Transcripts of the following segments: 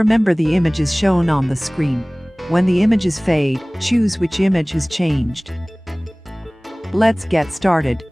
Remember the images shown on the screen. When the images fade, choose which image has changed. Let's get started.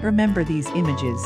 Remember these images.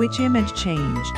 Which image changed?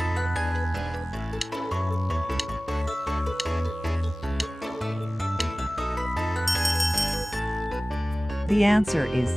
The answer is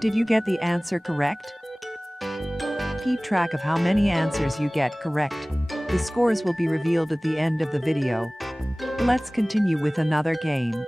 Did you get the answer correct? Keep track of how many answers you get correct. The scores will be revealed at the end of the video. Let's continue with another game.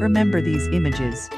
Remember these images.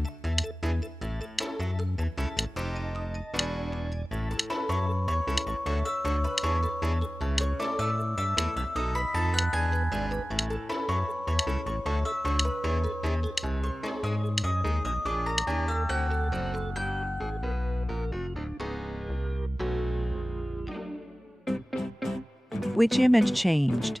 Which image changed?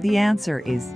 The answer is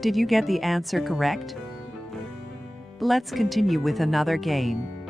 Did you get the answer correct? Let's continue with another game.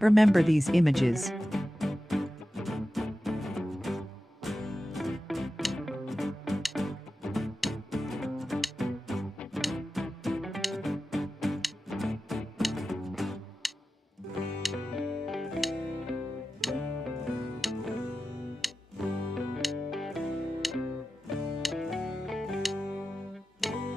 Remember these images.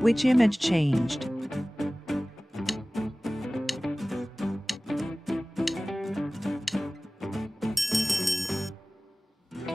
Which image changed?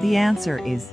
The answer is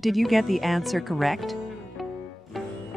Did you get the answer correct?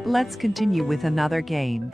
Let's continue with another game.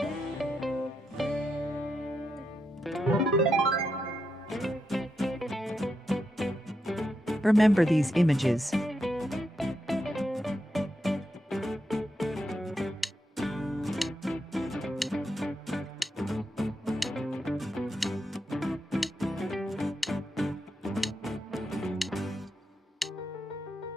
Remember these images.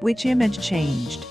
Which image changed?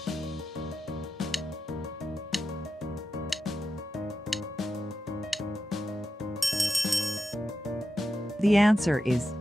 The answer is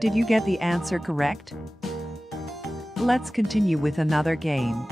Did you get the answer correct? Let's continue with another game.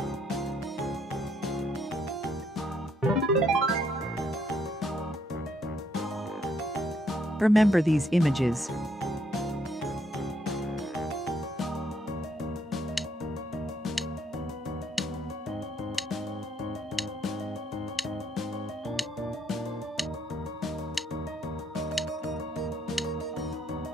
Remember these images.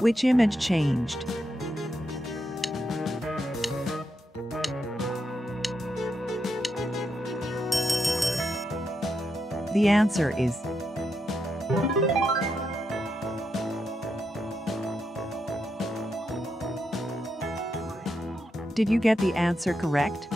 Which image changed? The answer is Did you get the answer correct?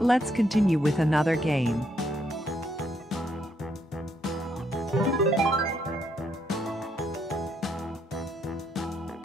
Let's continue with another game.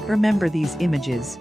Remember these images.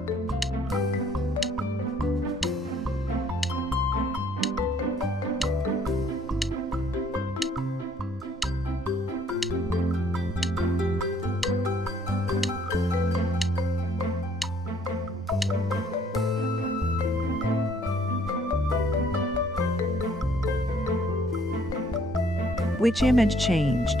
Which image changed?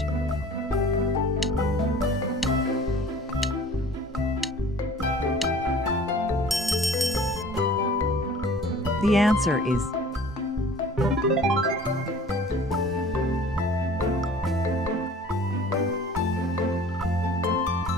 The answer is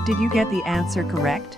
Did you get the answer correct?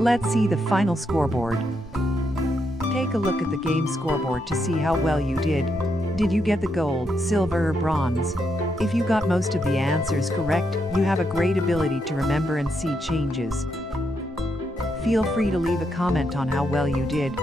Let's see the final scoreboard. Take a look at the game scoreboard to see how well you did. Did you get the gold, silver or bronze? If you got most of the answers correct, you have a great ability to remember and see changes. Feel free to leave a comment on how well you did.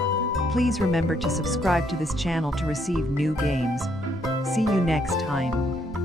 Please remember to subscribe to this channel to receive new games. See you next time.